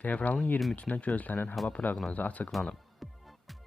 Fevralın 23-nə gözlənilən hava proqnozu açıqlanıb.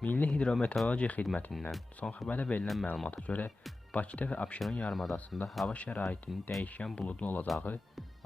Milli Hidrometeorologiya Xidmətindən son xəbərdə verilən məlumata görə Bakıda və Abşeron yarımadasında hava şəraitinin dəyişkən buludlu olacağı,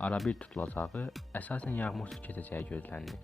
arabir tutulacağı, əsasən yağmursuz keçəcəyi gözlənilir.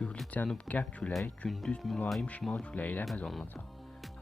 Güclü cənub-qərb küləyi gündüz mülayim şimal küləyi ilə əvəz olunacaq.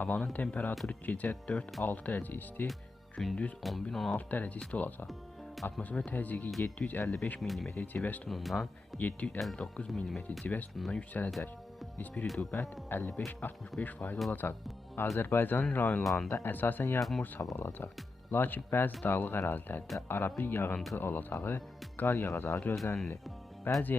Havanın temperaturu gecə 4-6 dərəcə isti, gündüz 11-16 dərəcə isti olacaq. Atmosfer təzyiqi 755 mm civə sütunundan 759 mm civə sütununa yüksələcək. Nisbi rütubət 55-65% olacaq. Azərbaycanın rayonlarında əsasən yağmursuz hava olacaq. Lakin bəzi dağlıq ərazilərdə arabir yağıntı olacağı, qar yağacağı gözlənilir. Bəzi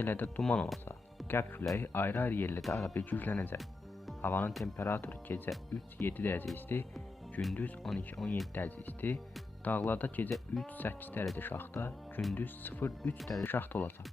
yerlərdə duman olacaq. Qərb küləyi ayrı-ayrı yerlərdə arabir güclənəcək. Havanın temperaturu gecə 3-7 dərəcə isti, gündüz 12-17 dərəcə isti, dağlarda gecə 3-8 dərəcə şaxta, gündüz 0-3 dərəcə şaxta olacaq.